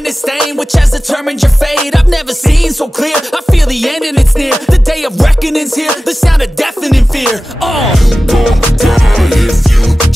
in a stain Which has determined your fate. I've never seen so clear. I feel the end and it's near. The day of reckoning's here. The sound of deafening fear. Oh, you won't die if you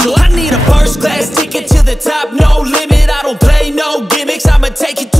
I need a first class ticket to the top, no limit. I don't play no gimmicks, I'ma take it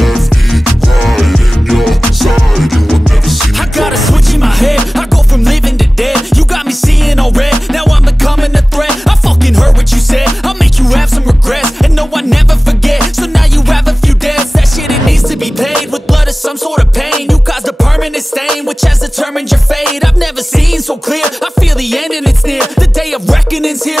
which has determined your fate. I've never seen so clear. I feel the end and it's near. The day of reckoning's here.